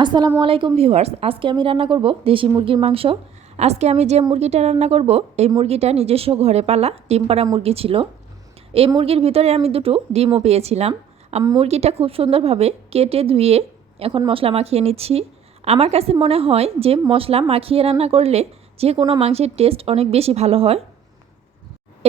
আসসালামু আলাইকুম ভিউয়ার্স, আজকে আমি রান্না করব দেশি মুরগির মাংস। আজকে আমি যে মুরগিটা রান্না করব, এই মুরগিটা নিজস্ব ঘরে পালা ডিম পাড়া মুরগি ছিল। এই মুরগির ভিতরে আমি দুটো ডিমও পেয়েছিলাম। মুরগিটা খুব সুন্দরভাবে কেটে ধুয়ে এখন মশলা মাখিয়ে নিচ্ছি। আমার কাছে মনে হয় যে মশলা মাখিয়ে রান্না করলে যে কোনো মাংসের টেস্ট অনেক বেশি ভালো হয়।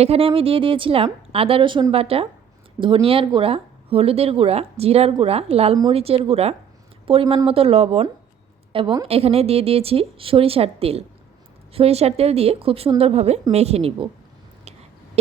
এখানে আমি দিয়ে দিয়েছিলাম আদা, রসুন বাটা, ধনিয়ার গুঁড়া, হলুদের গুঁড়া, জিরার গুঁড়া, লাল মরিচের গুঁড়া পরিমাণ মতো লবণ এবং এখানে দিয়ে দিয়েছি সরিষার তেল। সরিষার তেল দিয়ে খুব সুন্দরভাবে মেখে নিব।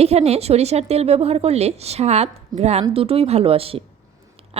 এখানে সরিষার তেল ব্যবহার করলে স্বাদ, ঘ্রাণ দুটোই ভালো আসে।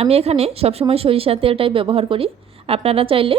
আমি এখানে সবসময় সরিষার তেলটাই ব্যবহার করি। আপনারা চাইলে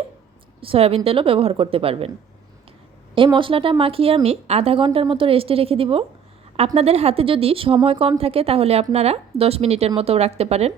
সয়াবিন তেলও ব্যবহার করতে পারবেন। এই মশলাটা মাখিয়ে আমি আধা ঘণ্টার মতো রেস্টে রেখে দিব। আপনাদের হাতে যদি সময় কম থাকে তাহলে আপনারা দশ মিনিটের মতো রাখতে পারেন।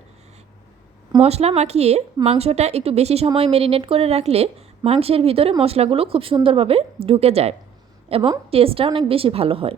মশলা মাখিয়ে মাংসটা একটু বেশি সময় মেরিনেট করে রাখলে মাংসের ভিতরে মশলাগুলো খুব সুন্দরভাবে ঢুকে যায় এবং টেস্টটা অনেক বেশি ভালো হয়।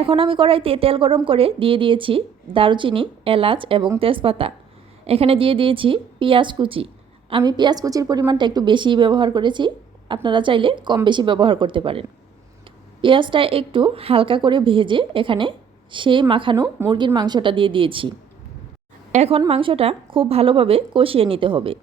এখন আমি কড়াইতে তেল গরম করে দিয়ে দিয়েছি দারুচিনি, এলাচ এবং তেজপাতা। এখানে দিয়ে দিয়েছি পেঁয়াজ কুচি। আমি পেঁয়াজ কুচির পরিমাণটা একটু বেশি ব্যবহার করেছি, আপনারা চাইলে কম বেশি ব্যবহার করতে পারেন। পেঁয়াজটা একটু হালকা করে ভেজে এখানে সেই মাখানো মুরগির মাংসটা দিয়ে দিয়েছি। এখন মাংসটা খুব ভালোভাবে কষিয়ে নিতে হবে।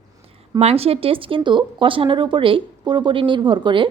মাংসের টেস্ট কিন্তু কষানোর উপরেই পুরোপুরি নির্ভর করে।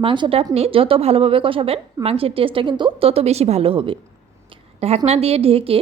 মাংসটা আপনি যত ভালোভাবে কষাবেন, মাংসের টেস্টটা কিন্তু তত বেশি ভালো হবে। ঢাকনা দিয়ে ঢেকে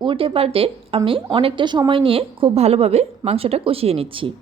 উল্টে পাল্টে আমি অনেকটা সময় নিয়ে খুব ভালোভাবে মাংসটা কষিয়ে নিচ্ছি।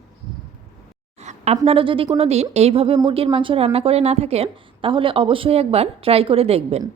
আপনারা যদি কোনো দিন এইভাবে মুরগির মাংস রান্না করে না থাকেন, তাহলে অবশ্যই একবার ট্রাই করে দেখবেন।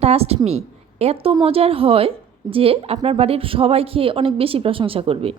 টাস্ট মি এত মজার হয় যে আপনার বাড়ির সবাই খেয়ে অনেক বেশি প্রশংসা করবে।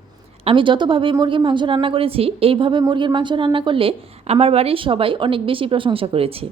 আমি যতভাবে মুরগির মাংস রান্না করেছি, এইভাবে মুরগির মাংস রান্না করলে আমার বাড়ির সবাই অনেক বেশি প্রশংসা করেছে।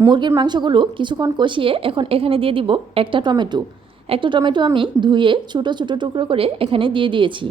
মুরগির মাংসগুলো কিছুক্ষণ কষিয়ে এখন এখানে দিয়ে দিব একটা টমেটো। একটা টমেটো আমি ধুয়ে ছোটো ছোটো টুকরো করে এখানে দিয়ে দিয়েছি।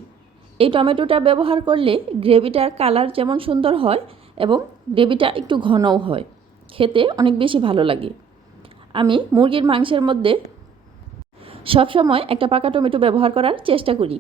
এই টমেটোটা ব্যবহার করলে গ্রেভিটার কালার যেমন সুন্দর হয় এবং গ্রেভিটা একটু ঘনও হয়। খেতে অনেক বেশি ভালো লাগে। আমি মুরগির মাংসের মধ্যে সবসময় একটা পাকা টমেটো ব্যবহার করার চেষ্টা করি।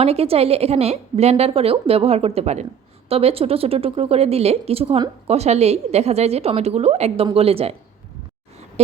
অনেকে চাইলে এখানে ব্লেন্ডার করেও ব্যবহার করতে পারেন। তবে ছোট ছোট টুকরো করে দিলে কিছুক্ষণ কষালেই দেখা যায় যে টমেটোগুলো একদম গলে যায়।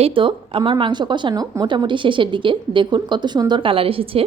এই তো আমার মাংস কষানো মোটামুটি শেষের দিকে। দেখুন কত সুন্দর কালার এসেছে।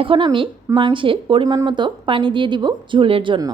এখন আমি মাংসে পরিমাণ মতো পানি দিয়ে দিব ঝোলের জন্য।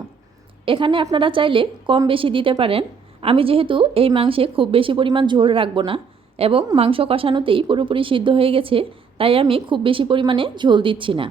এখানে আপনারা চাইলে কম বেশি দিতে পারেন। আমি যেহেতু এই মাংসে খুব বেশি পরিমাণ ঝোল রাখব না এবং মাংস কষানোতেই পুরোপুরি সিদ্ধ হয়ে গেছে, তাই আমি খুব বেশি পরিমাণে ঝোল দিচ্ছি না।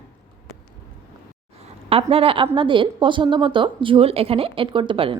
আপনারা আপনাদের পছন্দ মতো ঝোল এখানে অ্যাড করতে পারেন।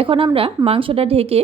এখন আমরা মাংসটা ঢেকে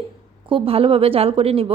খুব ভালোভাবে জাল করে নিব।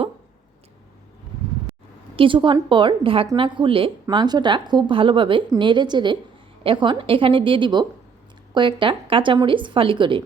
কিছুক্ষণ পর ঢাকনা খুলে মাংসটা খুব ভালোভাবে নেড়ে চেড়ে এখন এখানে দিয়ে দিব কয়েকটা কাঁচামরিচ ফালি করে।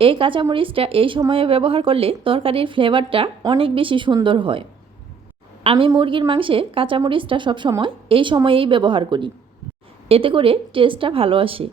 এই কাঁচামরিচটা এই সময়ে ব্যবহার করলে তরকারির ফ্লেভারটা অনেক বেশি সুন্দর হয়। আমি মুরগির মাংসে কাঁচামরিচটা সবসময় এই সময়েই ব্যবহার করি। এতে করে টেস্টটা ভালো আসে।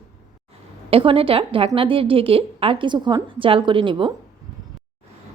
এখন এটা ঢাকনা দিয়ে ঢেকে আর কিছুক্ষণ জাল করে নেব।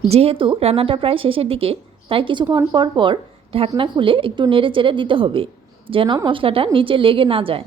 যেহেতু রান্নাটা প্রায় শেষের দিকে, তাই কিছুক্ষণ পর পর ঢাকনা খুলে একটু নেড়ে চেড়ে দিতে হবে, যেন মশলাটা নিচে লেগে না যায়।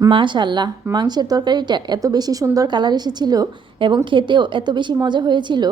মাশাল্লাহ, মাংসের তরকারিটা এত বেশি সুন্দর কালার এসেছিল এবং খেতেও এত বেশি মজা হয়েছিল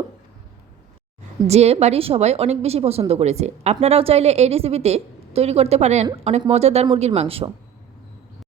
যে বাড়ির সবাই অনেক বেশি পছন্দ করেছে। আপনারাও চাইলে এই রেসিপিতে তৈরি করতে পারেন অনেক মজাদার মুরগির মাংস।